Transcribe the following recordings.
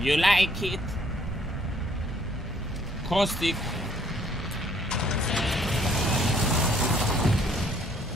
You like it? Caustic.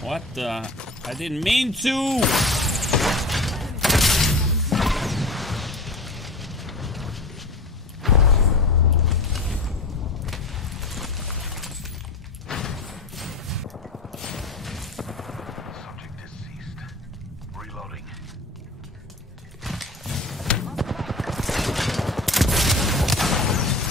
What the? I didn't mean to!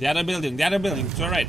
The other building, the other building, to our right.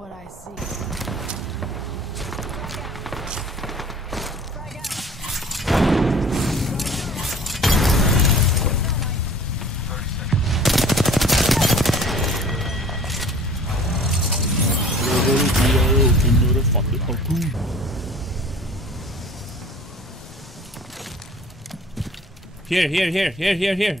Here, here, here, here, here, here.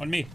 On me.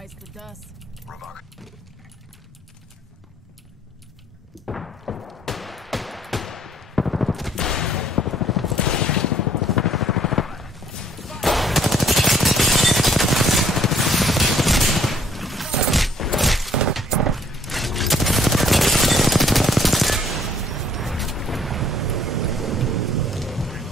Bites the dust. remark.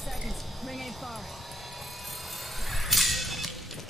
Seconds. Ring ain't far.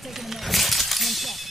Taking a minute. One sec.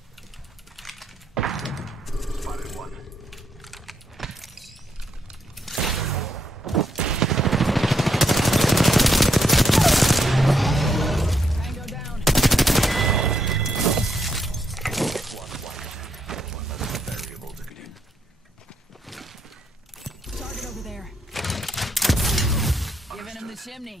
The chimney.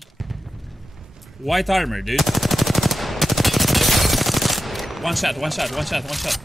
White armor, dude. One shot, one shot, one shot, one shot.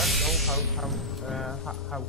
know how how uh, how, how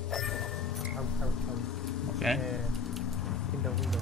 how how how. Okay. Uh, in the window.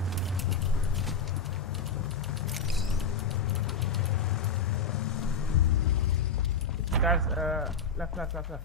Guys, uh, left, left, left, left.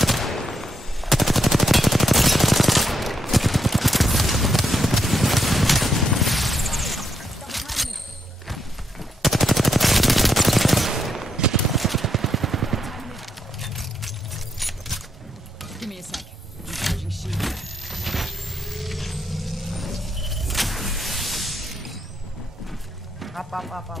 Up, up, up.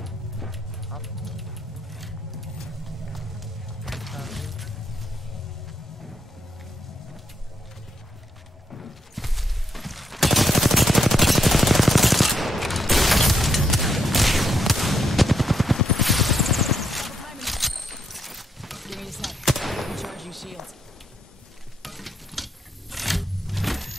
Up.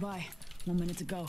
Nearby. One minute to go.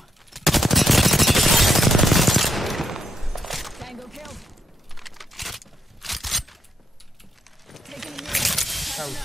Tango killed. Taking a. Out.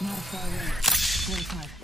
Not a far away. 45.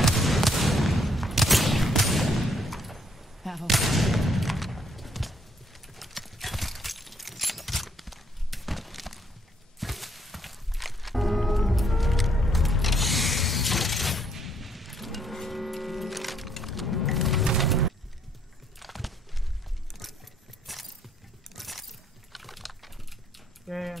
Yeah, yeah.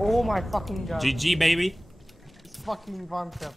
Oh my fucking god. GG, baby. It's fucking tap.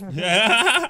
Yeah.